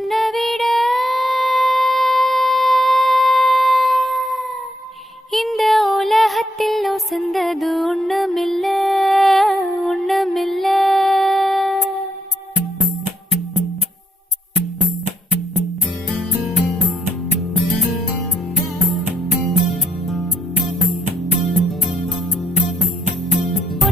சொன்னவிட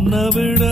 உன்னை விட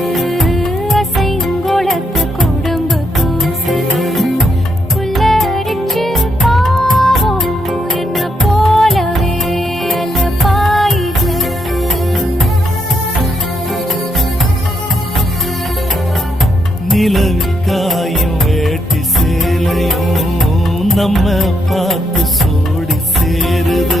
நம்ம பார்த்து சூடி சேருது.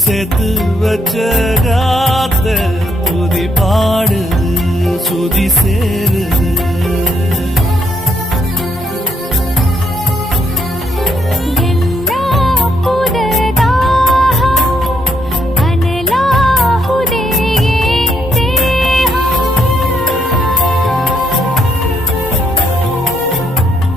செத்து வச்ச காத்த துதி பாடுது சுதி சேருது.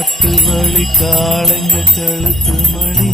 நாட்டு வழி காலங்க கழுத்து மணி.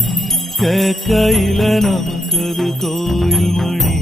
கேக்கையில நமக்கது கோயில் மணி.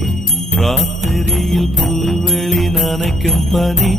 ராத்திரியில் புல்வெளி நனைக்கும் பனி.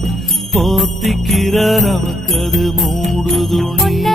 போர்த்திக்கிற நமக்கது மூடுதுணி.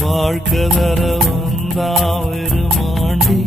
வாழ்க்கை தர வந்தாவிருமாண்டி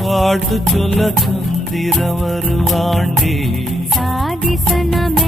வாழ்த்து சொல்ல சந்திர வருவாண்டி. சாதிசனமே